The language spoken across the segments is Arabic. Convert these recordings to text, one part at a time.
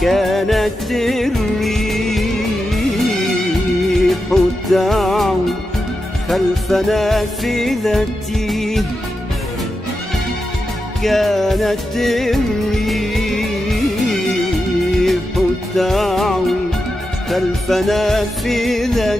كانت الريح تعو خلف نافذتي كانت الريح تعوي خلف نافذتي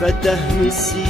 فتهمسي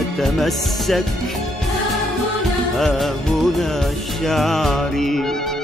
أتمسك. ها هنا. شعري والآن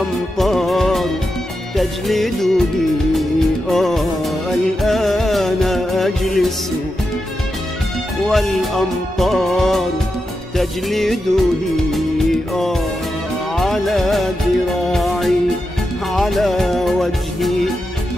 والأمطار تجلدني آه الآن أجلس. والأمطار تجلدني آه على ذراعي على وجهي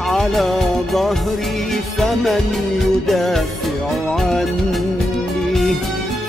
على ظهري. فمن يدافع عني؟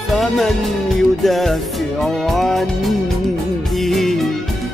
فمن يدافع عني؟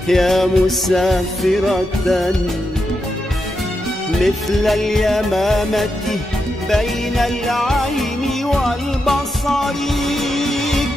يا مسافرة مثل اليمامة بين العين والبصر.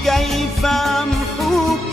كيف أمحوك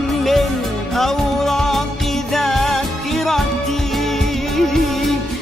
من أوراق ذاكرتي؟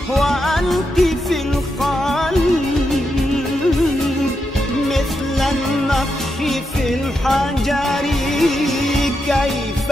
وأنت في القلب مثل النقش في الحجر. كيف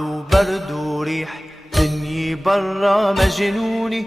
وبرد وريح دنيا برا مجنوني.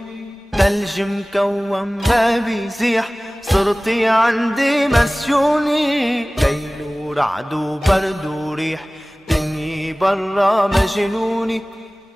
تلج مكون ما بيزيح صرتي عندي مسجوني ليل ورعد وبرد وريح دنيا برا مجنوني.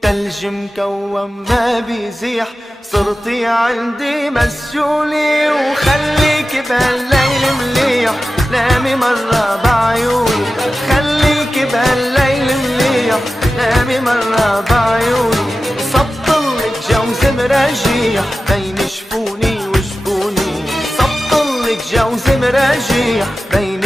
تلج مكون ما بيزيح صرتي عندي مسجوني وخليك بهالليل مليح نامي مرة بعيوني. خليك بهالليل مليح. نامي مرة بعيوني. صبطلك جوز مراجيح بين شفوني وشفوني. صبطلك جوز مراجيح بين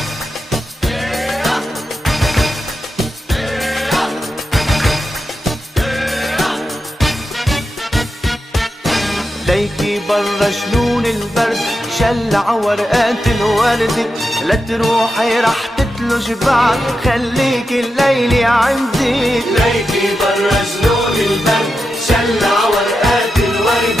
شلع ورقات الورد لا تروحي رح تتلج بعد خليكي الليلة عندي. ليكي برا جنون البرد. شلع ورقات الورد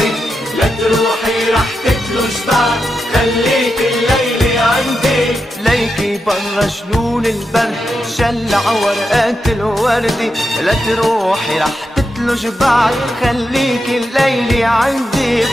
لا تروحي رح تتلج بعد خليكي الليلة عندي. ليكي برا جنون البرد. شلع ورقات الورد لا تروحي رح تتلج بعد خليك الليلة عندي.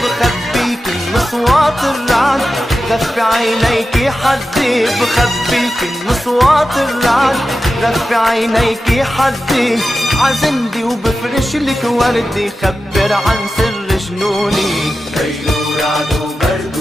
بخبيك النصوات الرعد. غفي عينيك حدي بخبيك النصوات الرعد. غفي عينيك حدي عزندي وبفرش لك وردي. خبر عن سر جنوني. ليل ورعد وبرد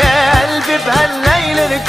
قلبي بهالليل من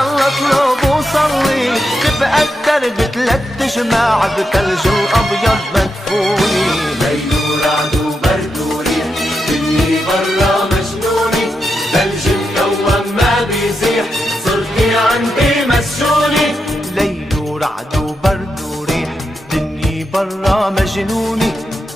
الله اطلب وصلي. تبقى الدرب تلات جماع بثلج الأبيض مدفوني. ليل ورعد وبرد وريح اللي برا مجنوني. ثلج مكون ما بيزيح صرتي عندي مسجوني. ليل ورعد وبرد وريح دني برا مجنوني.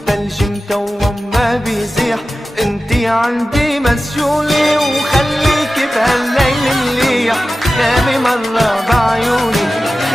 تلج مكوم ما بيزيح عندي مسجوني وخليك بهالليل مليح نامي مرة بعيوني.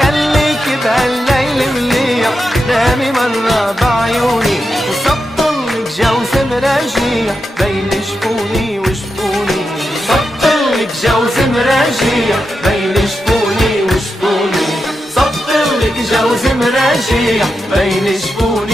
خليك بهالليل مليح نامي مرة بعيوني. وسطلك جوز مراجيح بين شفوني وشفوني. سطلك جوز مراجيح بين شفوني وشفوني. سطلك جوز مراجيح بين شفوني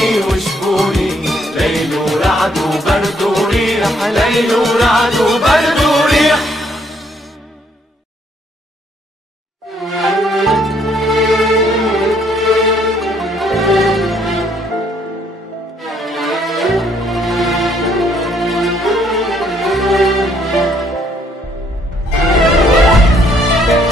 ورعد وبرد وريح ليل ورعد وبرد وريح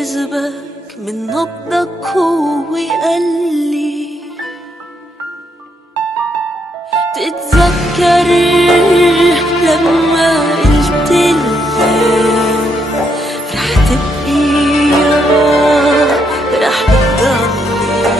كذبك من نبضك هو قالي تتذكر لما قلتلي رح تبقي رح بتضلي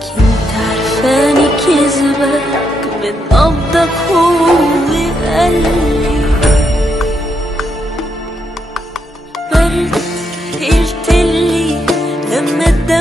كنت عرفاني كذبك من قبضك هو قالي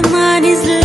the mud is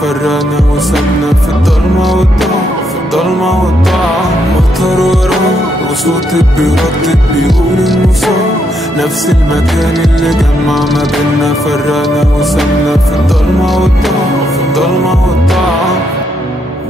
فرقنا وسابنا في الضلمة والضعف في الضلمة والضعف مطر وراه وصوتك بيردد بيقول انه صار نفس المكان اللي جمع ما بينا فرقنا وسابنا في الضلمة والضعف في الضلمة والضعف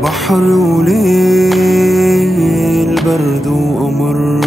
بحر وليل برد وقمر.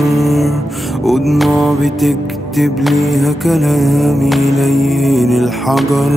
ودموع بتكتب ليها كلام يلين الحجر.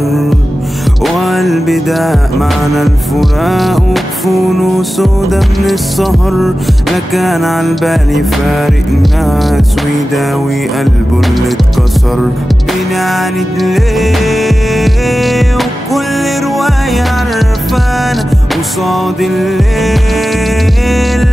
وقلبي داق معنى الفراق وكفونه سودا من السهر ما كان عالبال يفارق ناس ويداوي قلبه اللي اتكسر. بنعاند ليه وكل رواية عرفانة قصاد الليل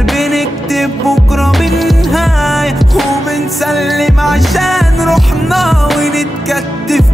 بنكتب بكرة بنهاية وبنسلم عشان روحنا ونتكتف.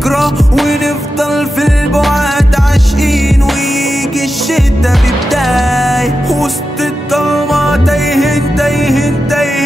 ذكرى ونفضل في البعاد عاشقين ويجي الشتا ببداية. وسط الضلمة تايهين تايهين تايهين.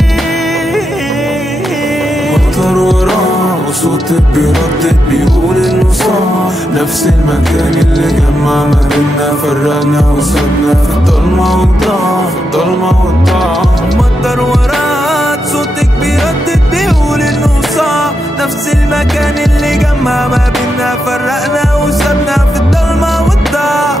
وصوتك بيردد بيقول إنه صار نفس المكان اللي جمع ما بينا فرقنا وسابنا. في الضلمة والضعف في الضلمة والضعف مطر وراك صوتك بيردد بيقول إنه صار نفس المكان اللي جمع ما بينا فرقنا وسابنا. في الضلمة والضعف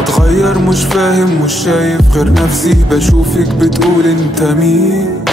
بتغير مش فاهم مش شايف غير نفسي. بشوفك بتقول أنت مين؟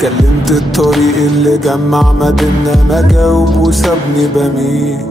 كلمت الطريق اللي جمع ما بينا ما جاوب وسابني بميل.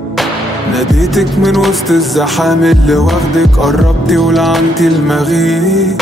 ناديتك من وسط الزحام اللي واخدك قربتي ولعنتي المغيب.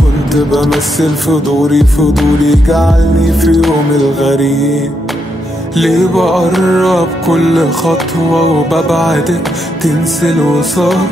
كنت بمثل في دوري فضولي جعلني في يوم الغريب. ليه بقرب كل خطوة وببعدك تنسي الوصال؟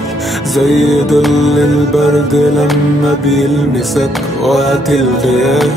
زي ظل البرد لما بيلمسك وقت الغياب.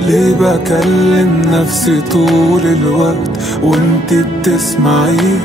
ليه بكلم نفسي طول الوقت وانت بتسمعي؟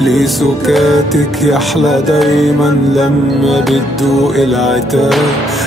ليه سكاتك يحلى دايما لما بتدوق العتاب؟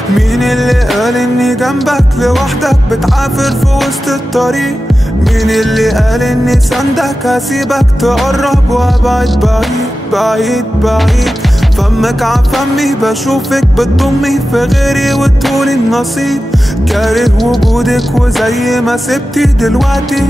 مين اللي قال إني جنبك لوحدك بتعافر في وسط الطريق؟ مين اللي قال إني سندك هسيبك تقرب وأبعد. بعيد بعيد بعيد. فمك عفمي بشوفك بتضمي في غيري وتقولي النصيب. كاره وجودك وزي ما سبتي دلوقتي.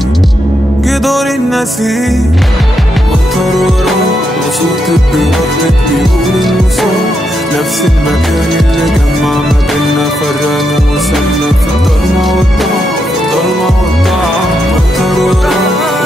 جدار النسيم مطر وراه وصوتك بيوردك بيقول صار نفس المكان اللي جمع ما بينا فرقنا وسابنا في الضلمة والضعف الضلمة والضعف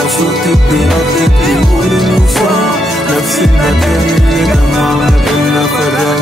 وصوتك بيوردك بيقول انه صار نفس المكان اللي جمع ما بينا فرقنا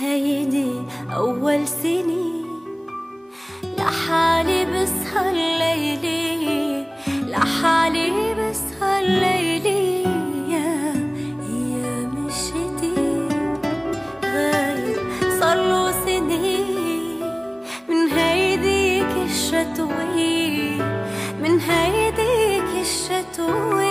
هيدي أول سنة لحالي بسهر ليلي لحالي بسهر ليلي.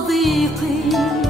صديقي.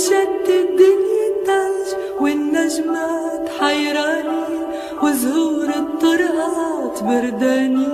وتشتت الدنيا التلج والنجمات حيراني وزهور الطرقات برداني.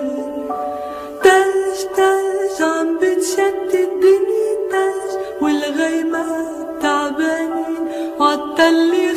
تلج تلج عم بتشتت الدنيا التلج والغيمات تعباني. وعالتلي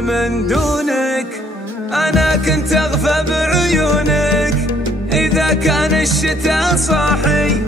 ومن دونك أنا كنت أغفى بعيونك. إذا كان الشتاء صاحي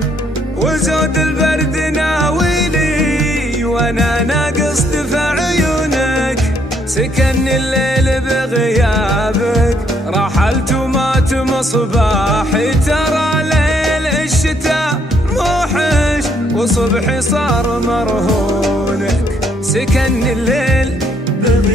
وزود البرد ناويلي وأنا ناقص دفع عيونك. سكني الليل بغيابك رحلت ومات مصباحي. ترى ليل الشتاء موحش وصبحي صار مرهونك. سكني الليل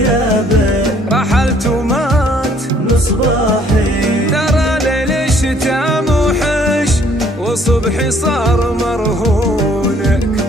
غيابه رحلت ومات مصباحي. ترى ليل الشتاء موحش وصبحي صار مرهونك.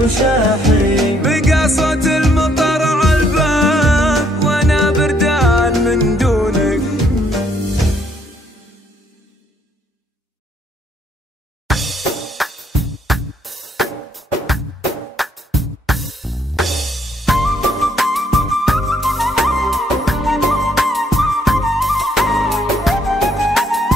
على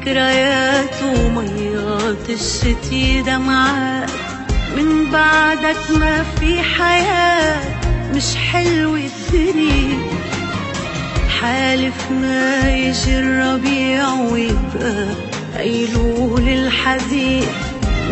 ذكريات وميات الشتي دمعات. من بعدك ما في حياة مش حلوة الدنيا. حالف ما يجي الربيع ويبقى أيلول الحزين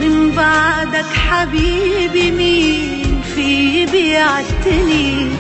من بعدك حبيبي مين في بيعتني؟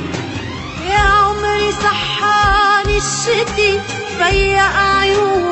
يا عمري صحاني الشتي فيا عيوني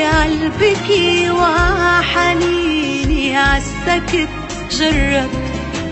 عالبكي وحنيني عالسكت جربت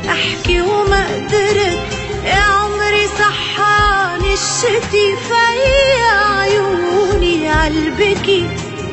أحكي وما قدرت يا عمري صحاني الشتي فيا عيوني عالبكي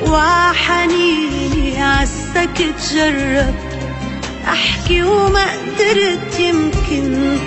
وحنيني عالسكت جربت أحكي وما قدرت يمكن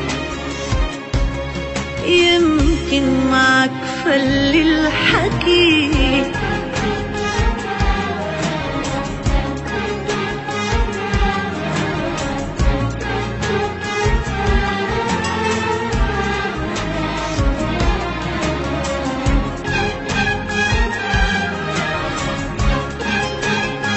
يمكن معك فل الحكي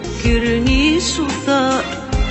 بتذكرني شو صار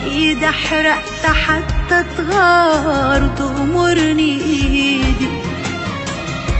ايدي حرقت حتى تغار تغمرني إيدي.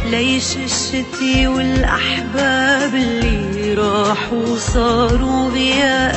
ليش الشتي والأحباب اللي راحوا صاروا غياب؟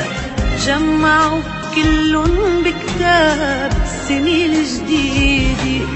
جمعوا كلن بكتاب السنة الجديدة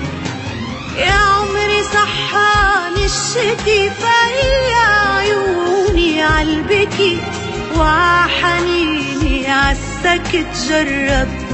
يا عمري صحاني الشتي فيا عيوني عالبكي وحنيني عالسكت جربت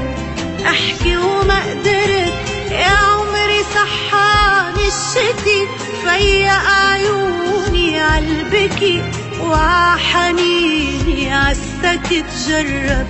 أحكي وما قدرت يا عمري صحاني الشتي. فيا عيوني عالبكي وحنيني عالسكت جربت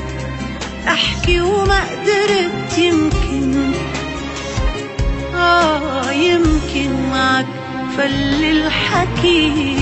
أحكي وما قدرت يمكن آه يمكن معك فل الحكي.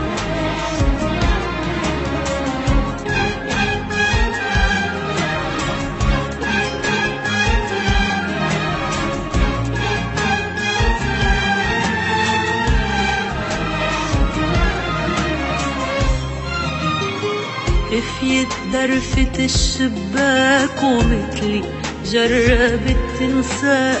درفة الشباك ومثلي جربت تنساك.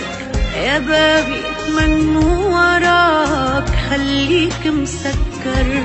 يا بابي اتمنوا وراك خليك مسكر.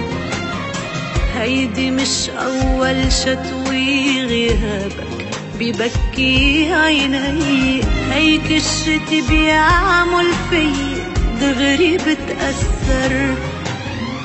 هيدي مش أول شتوي غيابك ببكي عيني. هيك الشتي بيعمل في دغري بتأثر.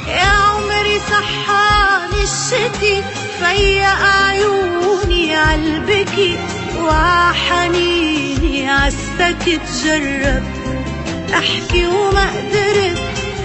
يا عمري صحاني الشتي فيا عيوني عالبكي وحنيني عالسكت جربت أحكي وما قدرت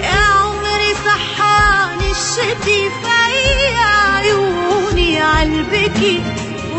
يا عمري صحاني الشتي. فيا عيوني عالبكي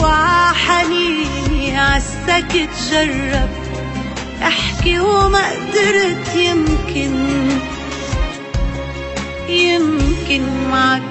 وحنيني عالسكت جربت أحكي وما قدرت يمكن يمكن معك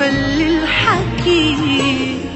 فل الحكي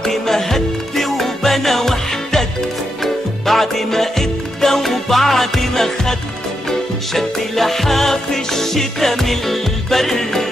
بعد ما هد وبنى واحتد بعد ما ادى وبعد ما خد شد لحاف الشتا من البر.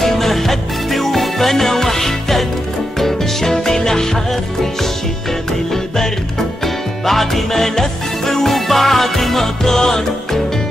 بعد ما هد وبنى واحتد. شد لحاف الشتا من بعد ما لف وبعد ما طار.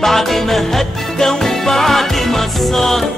بعد ما هدى وبعد ما صار.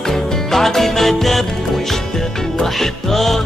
بعد ما داب واشتاق واحتار.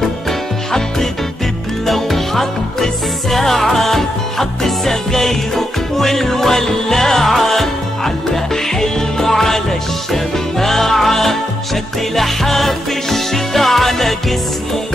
حط الدبلة وحط الساعة. حط سجايره والولاعة. علق حلمه على الشماعة. شد لحاف الشتا على جسمه.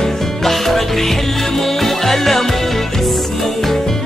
دحرج حلمه وألمه واسمه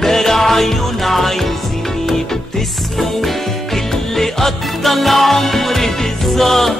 دار عيون عايزين يبتسموا. اللي قضى العمر هزار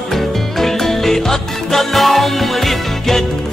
واللي قضى العمر بجد.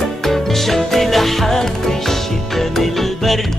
شد لحاف الشتا من البرد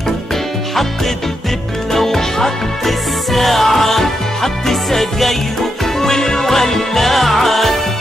حط الدبلة وحط الساعة. حط سجايره والولاعة.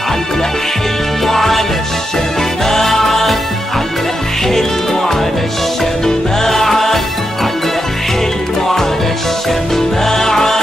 علق حلمه على الشماعة علق حلمه على الشماعة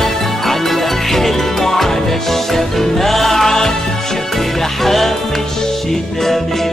الشتا